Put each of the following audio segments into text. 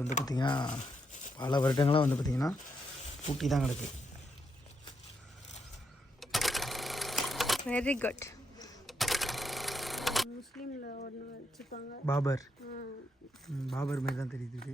வந்து பார்த்திங்கன்னா பல வருடங்களாக வந்து பார்த்திங்கன்னா பூட்டி தான் கிடக்கு. வெரி குட் முஸ்லீமில் ஒன்று பாபர். ம், பாபர் மாதிரி தான் தெரியுது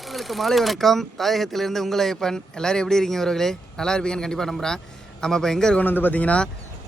உங்களுக்கு மாலை வணக்கம். தாயகத்திலிருந்து உங்களை ஐப்பன் எல்லோரும் எப்படி இருக்கீங்க உறவுகளே நல்லா இருப்பீங்கன்னு கண்டிப்பாக நம்புகிறேன் நம்ம இப்போ எங்கே இருக்கோம்னு வந்து பார்த்தீங்கன்னா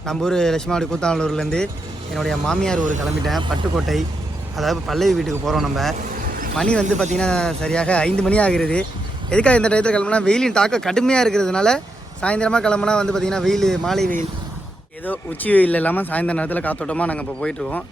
நம்ம ஊர் லட்சுமாடி கூத்தானூர்லேருந்து என்னுடைய மாமியார் ஊர் கிளம்பிட்டேன். பட்டுக்கோட்டை அதாவது பல்லவி வீட்டுக்கு போகிறோம் நம்ம. மணி வந்து பார்த்திங்கன்னா சரியாக ஐந்து மணி ஆகிறது. எதுக்காக இந்த டயத்தில் கிளம்புனா வெயிலின் தாக்கம் கடுமையாக இருக்கிறதுனால சாயந்தரமாக கிளம்புனா வந்து பார்த்திங்கன்னா வெயில் மாலை வெயில். ஏதோ உச்சி வெயில் இல்லாமல் சாயந்தர நேரத்தில் காத்தோட்டமாக நாங்கள் இப்போ போயிட்டுருக்கோம்.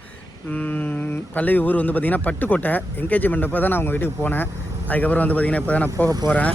பல்லவி ஊர் வந்து பார்த்திங்கன்னா பட்டுக்கோட்டை என்கேஜ்மெண்ட் அப்போ தான் நான் அவங்க வீட்டுக்கு போனேன். அதுக்கப்புறம் வந்து பார்த்திங்கன்னா இப்போ தான் நான் போக போகிறேன்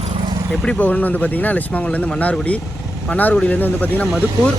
எப்படி போகணும்னு வந்து பார்த்திங்கன்னா லட்சுமாங்குலேருந்து மன்னார்குடி. மன்னார்குடியிலேருந்து வந்து பார்த்திங்கன்னா மதுக்கூர்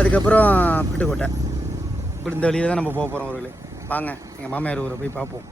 அதுக்கப்புறம் பட்டுக்கோட்டை. இப்படி இந்த வழியில் தான் நம்ம போக போகிறோம் அவர்களே வாங்க எங்கள் மாமியார் ஊரை போய் பார்ப்போம்.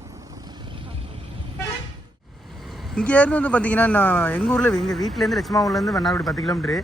இங்கேருந்து வந்து பார்த்தீங்கன்னா நான் எங்கள் ஊரில் எங்கள் வீட்டிலேருந்து லட்சுமாவூர்லேருந்து மன்னார்குடி பத்து கிலோமீட்ரு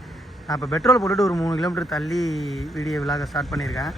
நான் இப்போ பெட்ரோல் போட்டுட்டு ஒரு மூணு கிலோமீட்டர் தள்ளி வீடியோ விழாக ஸ்டார்ட் பண்ணியிருக்கேன்.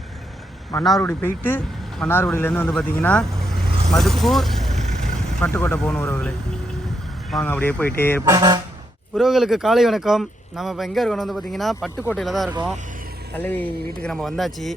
மன்னார்குடி போயிட்டு மன்னார்குடியிலேருந்து வந்து பார்த்தீங்கன்னா மதுக்கூர் பட்டுக்கோட்டை போகணும் உறவுகளே. வாங்க அப்படியே போயிட்டே இருப்போம். உறவுகளுக்கு காலை வணக்கம். நம்ம இப்போ எங்கே இருக்கணும் வந்து பார்த்தீங்கன்னா பட்டுக்கோட்டையில் தான் இருக்கோம். கல்லவி வீட்டுக்கு நம்ம வந்தாச்சு.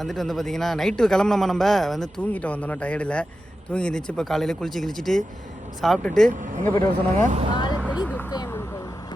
வந்துட்டு வந்து பார்த்திங்கன்னா நைட்டு கிளம்புனோமா நம்ம? வந்து தூங்கிட்டு வந்தோம் டயர்டில் தூங்கி இருந்துச்சு இப்போ காலையில் குளிச்சு கிழிச்சிட்டு சாப்பிட்டுட்டு எங்கே போய்ட்டு வர சொன்னாங்க?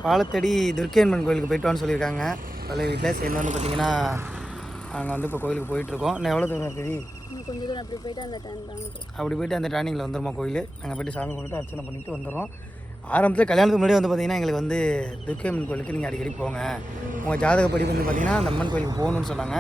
பாலத்தடி துர்க்கையம்மன் கோயிலுக்கு போயிட்டு வான்னு சொல்லியிருக்காங்க. பழைய வீட்டில் சேர்ந்து வந்து பார்த்தீங்கன்னா நாங்கள் வந்து இப்போ கோயிலுக்கு போயிட்டுருக்கோம். இன்னும் எவ்வளோ தூரம் தூரம் அப்படி போயிட்டு அந்த டைம் தாங்க அப்படி போயிட்டு அந்த டேர்னிங்கில் வந்துருமா கோயில்? நாங்கள் போயிட்டு சாமி கும்பிட்டு அர்ச்சனை பண்ணிட்டு வந்துடுறோம் ஆரம்பத்தில் கல்யாணத்துக்கு முன்னாடி வந்து பார்த்தீங்கன்னா எங்களுக்கு வந்து துர்க்கையம்மன் கோயிலுக்கு நீங்கள் அடிக்கடி போங்க. உங்கள் ஜாதகப்படி வந்து பார்த்தீங்கன்னா அந்த அம்மன் கோயிலுக்கு போகணும்னு சொன்னாங்க.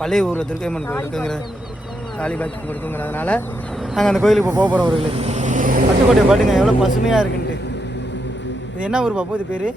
பழைய ஊரில் துர்க்கையம்மன் கோயில் இருக்குங்கிற பாக்கியம் கொடுக்குங்கிறதுனால நாங்கள் அந்த கோயிலுக்கு இப்போ போக போகிறோம் ஒரு பட்டுக்கோட்டை பாட்டுங்க எவ்வளோ பசுமையாக இருக்குன்ட்டு. இது என்ன ஊர் பாப்போம் இது பேர்?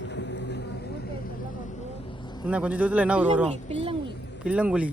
இன்னும் கொஞ்சம் தூரத்தில் என்ன ஊர் வரும்? பில்லங்குழி பில்லங்குழி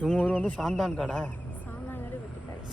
இவங்க ஊர் வந்து சாந்தாங்காடு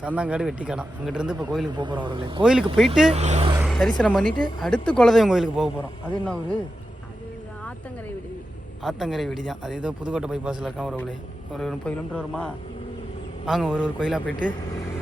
சாந்தாங்காடு வெட்டிக்காடம் அங்கிட்டிருந்து இப்போ கோயிலுக்கு போக போகிறோம் அவர்களே. கோயிலுக்கு போயிட்டு தரிசனம் பண்ணிவிட்டு அடுத்து குலதெய்வம் கோயிலுக்கு போக போகிறோம் அது என்ன ஊர்? ஆத்தங்கரை விடுதி. ஆத்தங்கரை வெடி தான் அது ஏதோ புதுக்கோட்டை பைபாஸில் இருக்கான் உறவுகளே ஒரு முப்பது கிலோமீட்டர் வருமா? வாங்க ஒரு ஒரு கோயிலாக போயிட்டு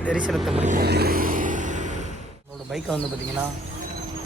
தரிசனத்தை முடிப்போம். என்னோட பைக்கை வந்து பார்த்தீங்கன்னா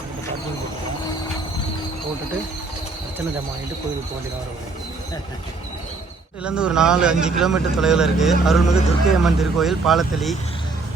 இந்த பார்க்கிங் போட்டுருக்கோம் போட்டுட்டு அர்ச்சனை ஜாமான் வாங்கிட்டு கோயிலுக்கு போக வேண்டியதான் உறவுகளே இதுலேருந்து ஒரு நாலு அஞ்சு கிலோமீட்டர் தொலைவில் இருக்குது அருள்மிகு துர்க்கை அம்மன் திருக்கோயில் பாலத்தளி.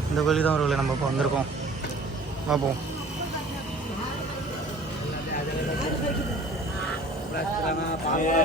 இந்த கோயிலுக்கு தான் உறவுகளே நம்ம இப்போ வந்திருக்கோம். பார்ப்போம் கோயிலே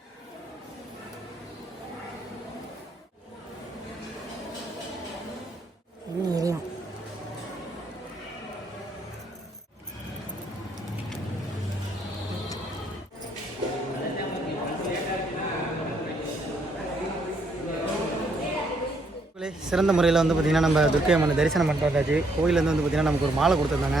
சிறந்த முறையில் வந்து பார்த்திங்கன்னா நம்ம துர்க்கை அம்மனை தரிசனம் பண்ணிட்டு வந்தாச்சு கோயிலேருந்து வந்து பார்த்திங்கன்னா நமக்கு ஒரு மாலை கொடுத்துருந்தாங்க.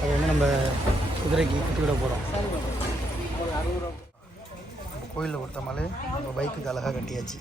அதை வந்து நம்ம குதிரைக்கு கட்டி விட போகிறோம் கோயிலில் கொடுத்த மாலை நம்ம பைக்குக்கு அழகாக கட்டியாச்சு.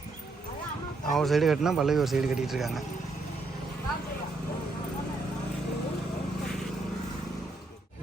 நான் ஒரு சைடு கட்டினா பல்லவி ஒரு சைடு கட்டிகிட்டு இருக்காங்க.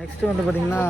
நெக்ஸ்ட்டு வந்து பார்த்திங்கன்னா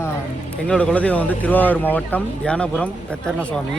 எங்களோட குலதெய்வம் வந்து திருவாரூர் மாவட்டம் தியானபுரம் பெத்தர்ண சுவாமி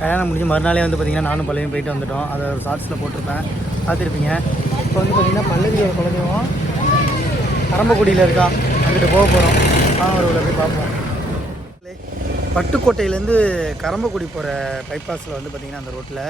கல்யாணம் முடிஞ்சு மறுநாளே வந்து பார்த்திங்கன்னா நானும் பழையும் போயிட்டு வந்துட்டோம். அதை ஒரு ஷார்ட்ஸில் போட்டிருப்பேன். பார்த்துருப்பீங்க. இப்போ வந்து பார்த்திங்கன்னா பல்லவியோட குலதெய்வம் கரம்பக்குடியில் இருக்கா? அங்கிட்டு போக போகிறோம் மாணவர்களை போய் பார்ப்போம். பட்டுக்கோட்டையிலேருந்து கரம்பக்குடி போகிற பைபாஸில் வந்து பார்த்திங்கன்னா அந்த ரோட்டில்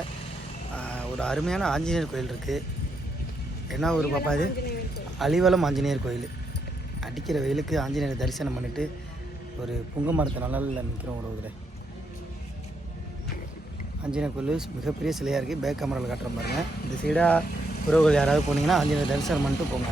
ஒரு அருமையான ஆஞ்சநேயர் கோயில் இருக்குது என்ன ஊர் பாப்பா இது? அலிவலம் ஆஞ்சநேயர் கோயில். அடிக்கிற வெயிலுக்கு ஆஞ்சநேயர் தரிசனம் பண்ணிட்டு ஒரு புங்க மரத்தை நல்லா நிற்கிறோம் ஒரு அஞ்சனா கோயில் மிகப்பெரிய சிலையாக இருக்குது பேக் கேமராவில் காட்டுற பாருங்க. இந்த சைடாக உறவுகள் யாராவது போனீங்கன்னா ஆஞ்சநேயர் தரிசனம் பண்ணிட்டு போங்க.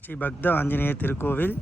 ஸ்ரீ பக்த ஆஞ்சநேயர் திருக்கோவில்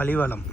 அலிவலம்.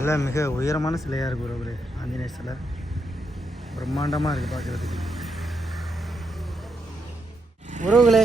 எல்லாம் மிக உயரமான சிலையாக இருக்குது உறவுகளே ஆஞ்சநேயர் சிலை. பிரம்மாண்டமாக இருக்குது பார்க்குறதுக்கு உறவுகளே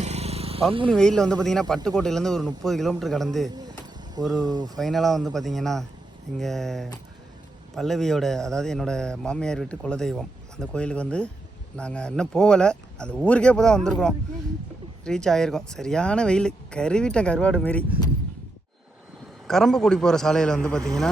பங்குனி வெயிலில் வந்து பார்த்திங்கன்னா பட்டுக்கோட்டையிலேருந்து ஒரு முப்பது கிலோமீட்டர் கடந்து ஒரு ஃபைனலாக வந்து பார்த்திங்கன்னா இங்கே பல்லவியோட அதாவது என்னோடய மாமியார் வீட்டு குலதெய்வம் அந்த கோயிலுக்கு வந்து நாங்கள் இன்னும் போகலை. அந்த ஊருக்கே இப்போ தான் வந்திருக்கிறோம். ரீச் ஆகியிருக்கோம் சரியான வெயில். கருவிட்டேன் கருவாடு மாரி. கரம்பக்குடி போகிற சாலையில் வந்து பார்த்திங்கன்னா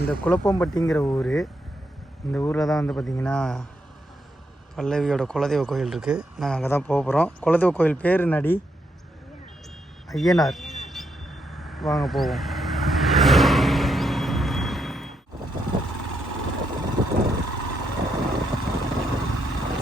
இந்த குழப்பம்பட்டிங்கிற ஊர் இந்த ஊரில் தான் வந்து பார்த்திங்கன்னா பல்லவியோட குலதெய்வ கோயில் இருக்குது நாங்கள் அங்கே தான் போக போகிறோம் குலதெய்வ கோயில் பேர் நடி ஐயனார். வாங்க போவோம்.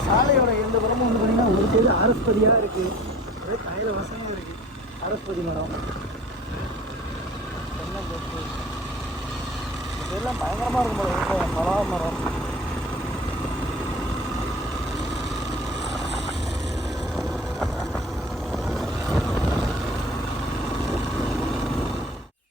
சாலையோட எந்த புறமும் வந்து பார்த்தீங்கன்னா ஒரு சைடு அரஸ்பதியாக இருக்குது அதே காயில வசமாக இருக்குது அரஸ்பதி மரம் தென்னந்தோப்பு. இதெல்லாம் பயங்கரமாக இருக்கும் மரம் மரம்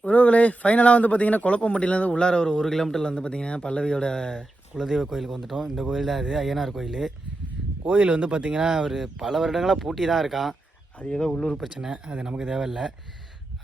உறவுகளே ஃபைனலாக வந்து பார்த்தீங்கன்னா குழப்பம்பட்டியிலேருந்து உள்ளார ஒரு ஒரு கிலோமீட்டரில் வந்து பார்த்தீங்கன்னா பல்லவியோட குலதெய்வ கோயிலுக்கு வந்துட்டோம். இந்த கோயில் தான் அது ஐயனார் கோயில். கோயில் வந்து பார்த்திங்கன்னா ஒரு பல வருடங்களாக பூட்டி தான் இருக்கான். அது ஏதோ உள்ளூர் பிரச்சனை அது நமக்கு தேவையில்லை.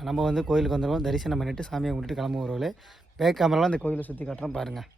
நம்ம வந்து கோயிலுக்கு வந்துடுவோம் தரிசனம் பண்ணிவிட்டு சாமியை கும்பிட்டு கிளம்ப வருவோம் பேக் கேமராலாம் அந்த கோயிலை சுற்றி காட்டுறோம் பாருங்கள்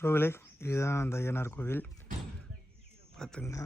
ரோகலே இதுதான் அந்த ஐயனார் கோவில். பார்த்துங்க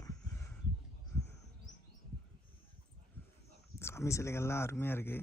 சாமி சிலைகள்லாம் அருமையாக இருக்குது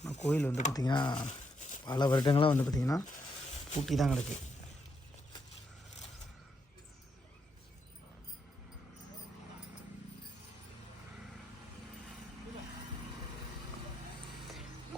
ஆனால் கோயில் வந்து பார்த்திங்கன்னா பல வருடங்களாக வந்து பார்த்திங்கன்னா பூட்டி தான் கிடக்கு.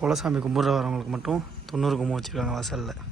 குலசாமி கும்பிட்ற வரவங்களுக்கு மட்டும் தொண்ணூறு கும்பம் வச்சுருக்காங்க வாசலில்.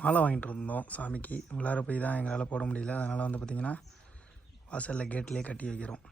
மாலை வாங்கிட்டு இருந்தோம் சாமிக்கு. உள்ளார போய் தான் எங்களால் போட முடியல. அதனால் வந்து பார்த்திங்கன்னா வாசலில் கேட்லேயே கட்டி வைக்கிறோம்.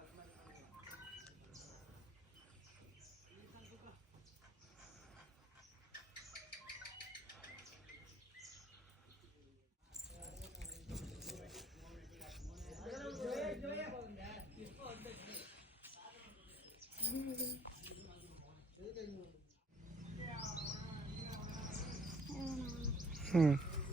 ம்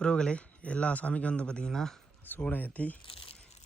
உறவுகளே எல்லா சாமிக்கும் வந்து பார்த்திங்கன்னா சூடம் ஏற்றி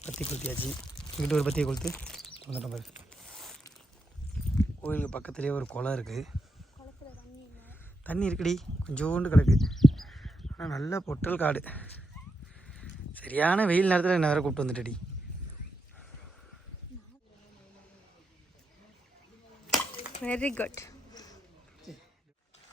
பத்தி கொளுத்தியாச்சு. இங்கிட்ட ஒரு பத்தியை கொளுத்து வந்துட்டோம் பாரு. கோயிலுக்கு பக்கத்துலேயே ஒரு குளம் இருக்குது தண்ணி இருக்குடி கொஞ்சோண்டு கிடக்கு. ஆனால் நல்ல பொட்டல் காடு. சரியான வெயில் நேரத்தில் என்ன வேற கூப்பிட்டு வந்துட்டடி. வெரி குட்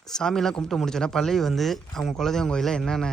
சாமிலாம் கும்பிட்டு முடிச்சோன்னா பல்லவி வந்து அவங்க குலதெய்வம் கோயிலில் என்னென்ன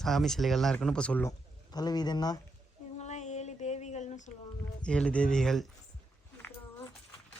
சாமி சிலைகள்லாம் இருக்குன்னு இப்போ சொல்லும் பல்லவி இது என்ன ஏழு தேவிகள்னு சொல்லுவாங்க ஏழு தேவிகள்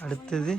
அடுத்தது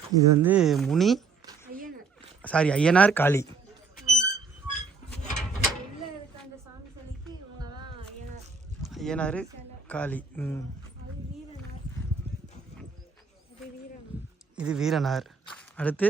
இது வந்து முனி சாரி ஐயனார் காளி ஐயனார் காளி ம் அது வீரனார் அது வீரனார் இது வீரனார். அடுத்து?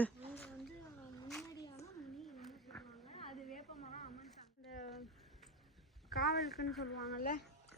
காவலுக்குன்னு சொல்லுவாங்கல்ல?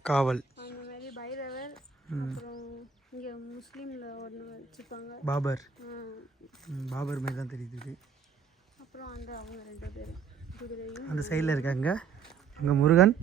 காவல். அந்த மாதிரி பைரவர் அப்புறம் இங்கே முஸ்லீமில் ஒன்று வச்சுப்பாங்க பாபர். பாபர் மாதிரி தான் தெரியுது இது. அப்புறம் அந்த அவங்க ரெண்டு பேரும் குதிரையும் அந்த சைடில் இருக்காங்க. அங்கே முருகன்.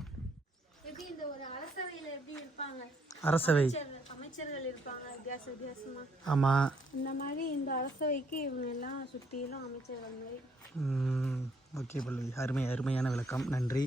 எப்படி இந்த ஒரு அரசவையில் எப்படி இருப்பாங்க? அரசவை. அமைச்சர் அமைச்சர்கள் இருப்பாங்க. வித்தியாச ஆமாம் இந்த மாதிரி இந்த அரசவைக்கு இவங்க எல்லாம் சுற்றிலும் அமைச்சர்கள் மாதிரி ஓகே பல்லவி அருமை அருமையான விளக்கம். நன்றி.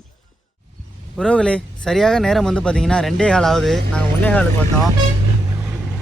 உறவுகளே சரியாக நேரம் வந்து பார்த்தீங்கன்னா ரெண்டே கால் ஆகுது. நாங்கள் ஒன்றே காலுக்கு வந்தோம்.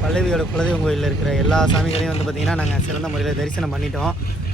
பல்லவியோட குலதெய்வம் கோயிலில் இருக்கிற எல்லா சாமிகளையும் வந்து பார்த்திங்கன்னா நாங்கள் சிறந்த முறையில் தரிசனம் பண்ணிட்டோம்.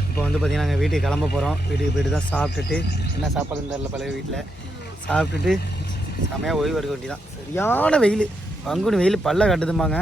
இப்போ வந்து பார்த்திங்கன்னா நாங்கள் வீட்டுக்கு கிளம்ப போகிறோம் வீட்டுக்கு போயிட்டு தான் சாப்பிட்டுட்டு என்ன சாப்பாடுன்னு தெரில பல்லவி வீட்டில் சாப்பிட்டுட்டு செமையாக ஓய்வு எடுக்க வேண்டியதான் சரியான வெயில். பங்குனி வெயில் பல்ல காட்டுதுமாங்க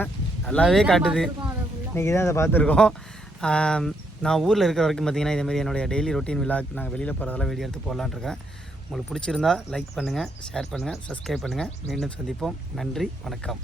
நல்லாவே காட்டுது. இன்றைக்கி தான் அதை பார்த்துருக்கோம். நான் ஊரில் இருக்கிற வரைக்கும் பார்த்தீங்கன்னா இதேமாரி என்னுடைய டெய்லி ரொட்டீன் விழா நாங்கள் வெளியில் போகிறதெல்லாம் வீடியோ எடுத்து போகலான்ருக்கேன் இருக்கேன். உங்களுக்கு பிடிச்சிருந்தா லைக் பண்ணுங்கள் ஷேர் பண்ணுங்கள் சப்ஸ்கிரைப் பண்ணுங்கள் மீண்டும் சந்திப்போம். நன்றி வணக்கம்.